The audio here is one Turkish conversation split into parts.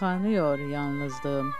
kanıyor yalnızlığım.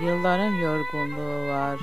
Yılların yorgunluğu var,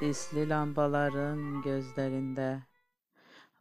isli lambaların gözlerinde.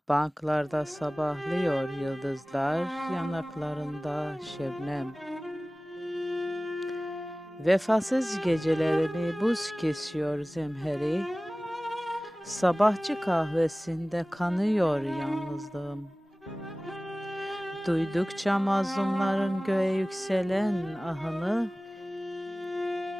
Banklarda sabahlıyor yıldızlar, yanaklarında şebnem. Vefasız gecelerimi buz kesiyor zemheri. Sabahçı kahvesinde kanıyor yalnızlığım. Duydukça mazlumların göğe yükselen ahını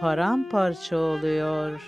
paramparça oluyor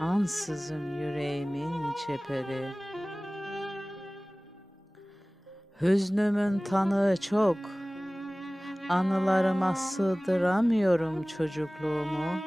ansızın yüreğimin çeperi. Hüznümün tanığı çok, anılarıma sığdıramıyorum çocukluğumu.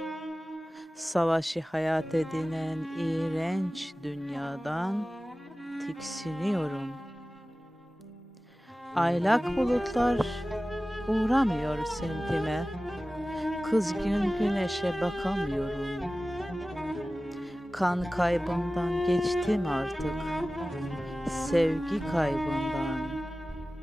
Savaşı hayat edinen iğrenç dünyadan tiksiniyorum. Aylak bulutlar uğramıyor semtime. Kızgın güneşe bakamıyorum. Kan kaybından geçtim artık. Sevgi kaybından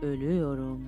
ölüyorum.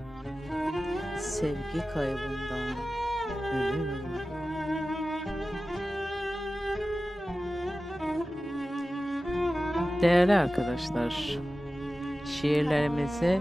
Sevgi kaybından ölüyorum. Değerli arkadaşlar, şiirlerimizi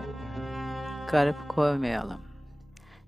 garip koymayalım.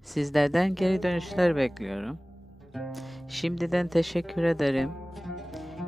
Sizlerden geri dönüşler bekliyorum. Şimdiden teşekkür ederim.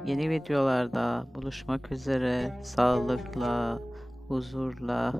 Yeni videolarda buluşmak üzere. Sağlıkla, huzurla,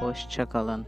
hoşça kalın.